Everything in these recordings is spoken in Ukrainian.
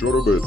Що робити?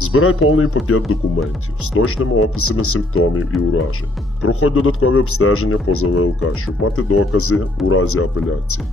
Збирай повний пакет документів з точними описами симптомів і уражень. Проходь додаткові обстеження поза ВЛК, щоб мати докази у разі апеляції.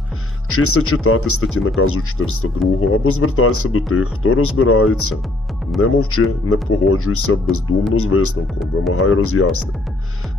Вчися читати статті наказу 402 або звертайся до тих, хто розбирається. Не мовчи, не погоджуйся бездумно з висновком, вимагай роз'яснень.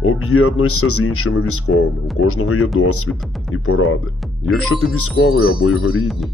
Об'єднуйся з іншими військовими, у кожного є досвід і поради. Якщо ти військовий або його рідні,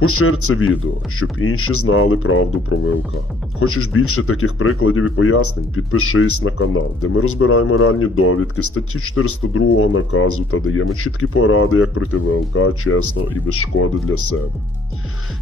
пошир це відео, щоб інші знали правду про ВЛК. Хочеш більше таких прикладів і пояснень? Підпишись на канал, де ми розбираємо реальні довідки статті 402 наказу та даємо чіткі поради, як пройти ВЛК чесно і без шкоди для себе.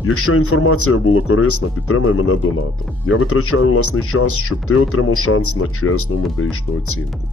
Якщо інформація була корисна, підтримай мене донатом. Я витрачаю власний час, щоб ти отримав шанс на чесну медичну оцінку.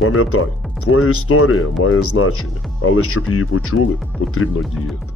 Пам'ятай, твоя історія має значення, але щоб її почули, потрібно діяти.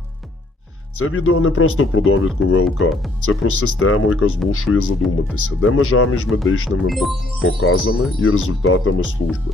Це відео не просто про довідку ВЛК, це про систему, яка змушує задуматися, де межа між медичними показами і результатами служби.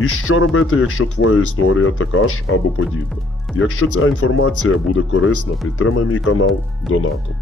І що робити, якщо твоя історія така ж або подібна. Якщо ця інформація буде корисна, підтримай мій канал донатом.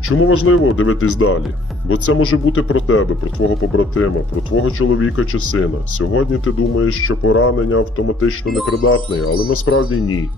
Чому важливо дивитись далі? Бо це може бути про тебе, про твого побратима, про твого чоловіка чи сина. Сьогодні ти думаєш, що поранення автоматично непридатне, але насправді ні.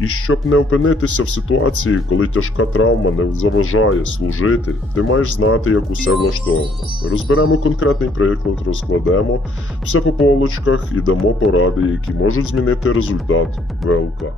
І щоб не опинитися в ситуації, коли тяжка травма не заважає служити, ти маєш знати, як усе влаштовано. Розберемо конкретний приклад, розкладемо все по полочках і дамо поради, які можуть змінити результат ВЛК.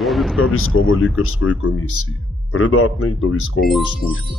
Довідка військово-лікарської комісії. Придатний до військової служби.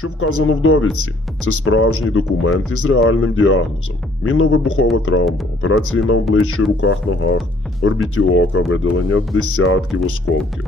Що вказано в довідці? Це справжній документ із реальним діагнозом: мінно-вибухова травма, операції на обличчі, руках, ногах, орбіті ока, видалення десятків осколків.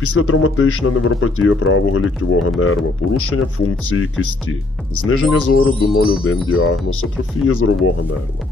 Після травматична невропатія правого ліктьового нерва, порушення функції кисті, зниження зору до 0,1 діагноз, атрофія зорового нерва.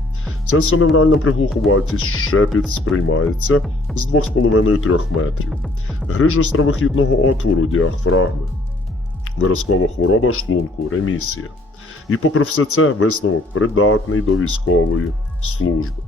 Сенсоневральна приглухуватість шепіт сприймається з 2,5-3 метрів. Грижа стравохідного отвору діафрагми. Виразкова хвороба шлунку, ремісія. І попри все це, висновок придатний до військової служби.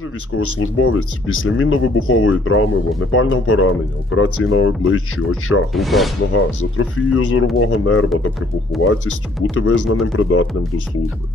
Може військовослужбовець після мінно-вибухової травми, вогнепального поранення, операції на обличчі, очах, руках, ногах, з атрофією зорового нерва та припухуватістю бути визнаним придатним до служби.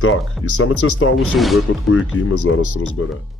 Так, і саме це сталося у випадку, який ми зараз розберемо.